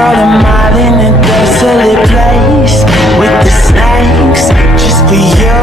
crawl a mile in a desolate place with the snakes just for you.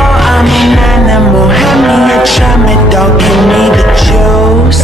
Oh, I'm an animal. Hand me a try dog. Give me the juice.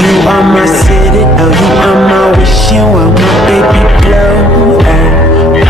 You are my citadel. You are my wish. You are my baby blue. Oh,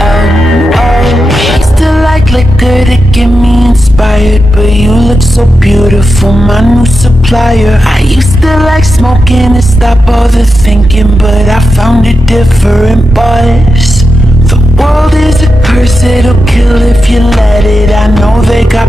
oh, oh. I still like liquor to get me inspired, but you look so beautiful. My new supplier. I used to like smoking to stop all the thinking, but I found a different buzz. The world is a curse, it'll kill if you let it. I know they got